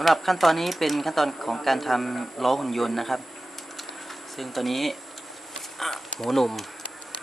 สำหรับขั้นตอนนี้เป็นขั้นตอนของการทำล้อหุ่นยนต์นะครับ ซึ่งตัวนี้หมูหนุ่ม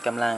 กำลัง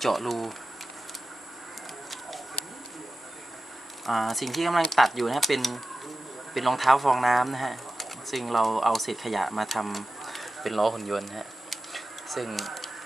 เจาะรูสิ่งที่กำลังตัดอยู่นะครับเป็นเป็นรองเท้าฟองน้ำนะฮะซึ่งเราเอาเศษขยะมาทำเป็นล้อหุ่นยนต์นะฮะซึ่ง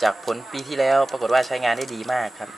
จากผลปีที่แล้วปรากฏว่าใช้งานได้ดีมากครับ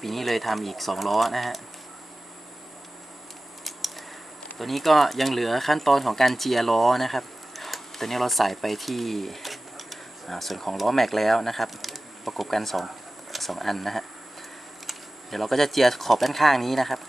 ปีนี้เลยทำอีก 2 ล้อนะฮะ ตัวนี้ก็ยังเหลือขั้นตอนของการเจียล้อนะครับ ตัวนี้เราใส่ไปที่ส่วนของล้อแม็กแล้วนะครับ ประกบกัน2 2อันนะฮะเดี๋ยวเราก็จะเจียขอบด้านข้างนี้นะครับ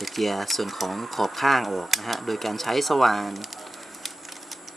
จะเจียส่วนของขอบข้างออกนะฮะโดยการใช้สว่าน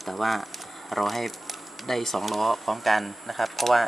แต่ว่าเราให้ได้ 2 ล้อพร้อมกันนะครับ เพราะว่า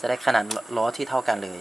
จะได้ขนาดล้อที่เท่ากันเลย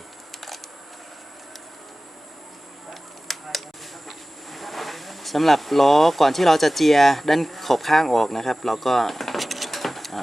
สำหรับล้อก่อนที่เราจะเจียด้านขอบข้างออกนะครับ เราก็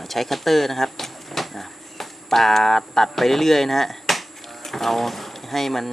าใช้คัตเตอร์นะครับอ่าปาดตัดไปเรื่อยๆนะฮะเอาให้มัน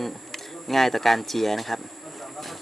ง่ายต่อการเจียนะครับ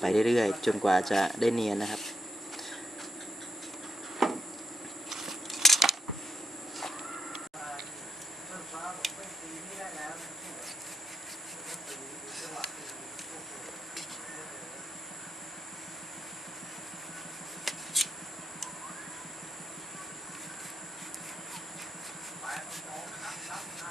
ไปเรื่อยๆ จนกว่าจะได้เนียนนะครับ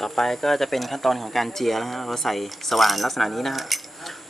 ต่อไปก็จะเป็นขั้นตอนของการเจียแล้วฮะเราใส่สว่านลักษณะนี้นะฮะ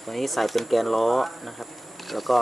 ตัวนี้ใส่เป็นแกนล้อนะครับ แล้วก็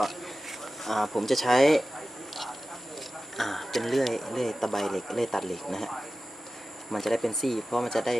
ผมจะใช้อ่าเป็นเลื่อยเลื่อยตะไบเหล็กเลื่อยตัดเหล็กนะฮะมันจะได้เป็นซี่ เพราะมันจะได้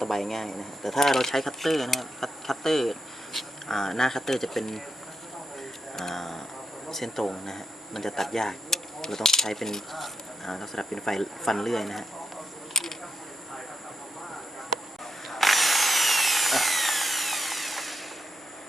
ตะไบง่ายนะฮะแต่ถ้าเราใช้คัตเตอร์นะครับคัตคัตเตอร์อ่าหน้าคัตเตอร์จะเป็นอ่าเส้นตรงนะฮะมันจะตัดยากเราต้องใช้เป็นอ่าลักษณะเป็นไฟฟันเลื่อยนะฮะ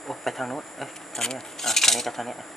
โอ้ไปทางนู้นเอ้ยทางนี้อะอะทางนี้กับทางนี้อะ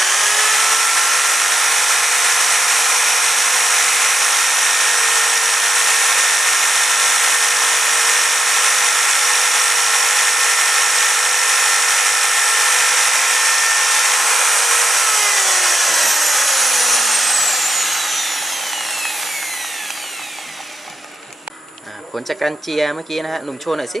ผลจากการเจียเมื่อกี้นะฮะหนุ่มโชว์หน่อยสิ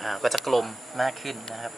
อ่าก็จะกลมมากขึ้นนะครับ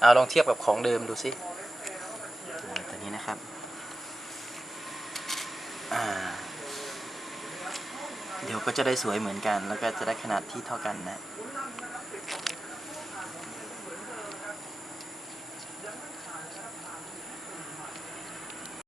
เอาลองเทียบกับของเดิมดูสิตัวนี้นะครับอ่าเดี๋ยวก็จะได้สวยเหมือนกัน แล้วก็จะได้ขนาดที่เท่ากันนะ